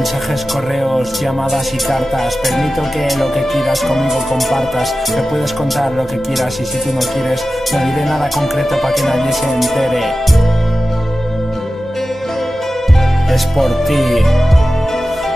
mensajes, correos, llamadas y cartas. Permito que lo que quieras conmigo compartas. Me puedes contar lo que quieras y si tú no quieres, no diré nada concreto para que nadie se entere. Es por ti.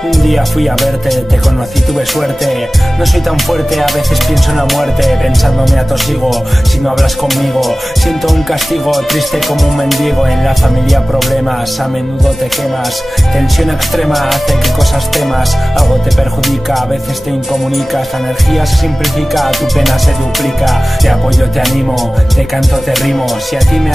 Un día fui a verte, te conocí, tuve suerte. No soy tan fuerte, a veces pienso en la muerte. Pensándome atosigo, si no hablas conmigo. Siento un castigo, triste como un mendigo. En la familia problemas, a menudo te quemas. Tensión extrema hace que cosas temas. Algo te perjudica, a veces te incomunicas. La energía se simplifica, tu pena se duplica. Te apoyo, te animo, te canto, te rimo. Si a ti me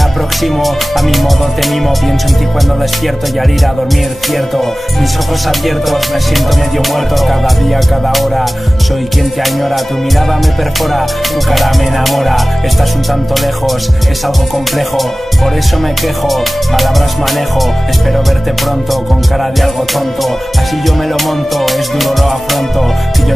aproximo, a mi modo te mimo. Pienso en ti cuando despierto y al ir a dormir, cierto. Mis ojos abiertos me siento medio muerto cada día, cada hora. Soy quien te añora, tu mirada me perfora, tu cara me enamora. Estás un tanto lejos, es algo complejo, por eso me quejo. Palabras manejo, espero verte pronto con cara de algo tonto. Así yo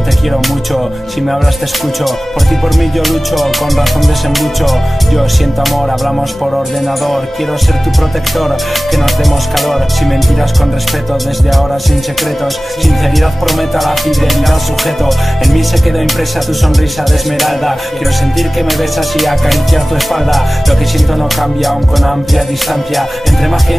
te quiero mucho, si me hablas te escucho. Por ti, por mí yo lucho, con razón desembucho. Yo siento amor, hablamos por ordenador. Quiero ser tu protector, que nos demos calor. Si mentiras con respeto, desde ahora sin secretos. Sinceridad prometa la fidelidad sujeto. En mí se queda impresa tu sonrisa de esmeralda. Quiero sentir que me besas y acariciar tu espalda. Lo que siento no cambia aún con amplia distancia. Entre magia y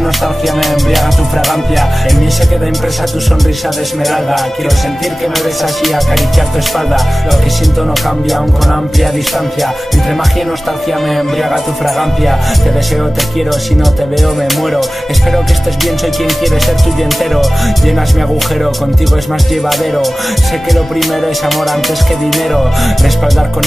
nostalgia me embriaga tu fragancia. En mí se queda impresa tu sonrisa de esmeralda. Quiero sentir que me besas y acariciar tu espalda. Lo que siento no cambia aún con amplia distancia. Entre magia y nostalgia me embriaga tu fragancia. Te deseo, te quiero, si no te veo me muero. Espero que estés bien, soy quien quiere ser tuyo entero. Llenas mi agujero contigo es más llevadero. Sé que lo primero es amor antes que dinero. Respaldar con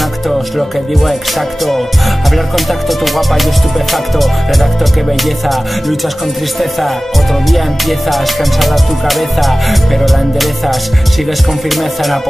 actos lo que digo exacto. Hablar con tacto, tu guapa y estupefacto. Redacto qué belleza, luchas con tristeza. Otro día empiezas, cansada tu cabeza, pero la enderezas. Sigues con firmeza en la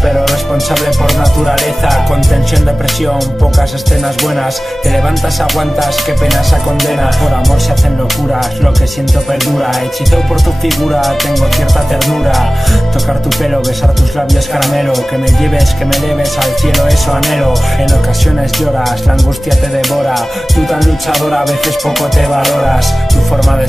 pero responsable por naturaleza. Con tensión, depresión, pocas escenas buenas. Te levantas, aguantas, qué pena esa condena. Por amor se hacen locuras, lo que siento perdura. Hechizo por tu figura, tengo cierta ternura. Tocar tu pelo, besar tus labios caramelo. Que me lleves, que me debes al cielo, eso anhelo. En ocasiones lloras, la angustia te devora. Tú tan luchadora, a veces poco te valoras. Tu forma de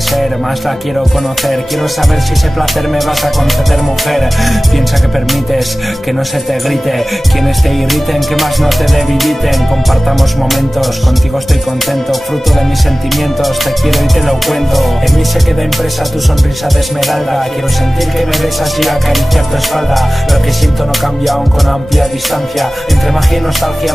ser, más la quiero conocer. Quiero saber si ese placer me vas a conceder mujer. Piensa que permites que no se te grite. Quienes te irriten, que más no te debiliten. Compartamos momentos, contigo estoy contento. Fruto de mis sentimientos, te quiero y te lo cuento. En mí se queda impresa tu sonrisa de esmeralda. Quiero sentir que me besas y acariciar tu espalda. Lo que siento no cambia aún con amplia distancia. Entre magia y nostalgia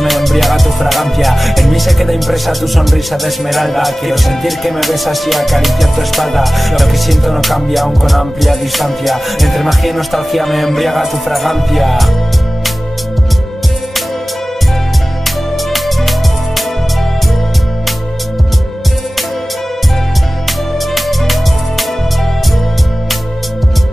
me embriaga tu fragancia. En mí se queda impresa tu sonrisa de esmeralda. Quiero sentir que me besas y acariciar tu espalda. Lo que siento no cambia aún con amplia distancia. Entre magia y nostalgia me embriaga tu fragancia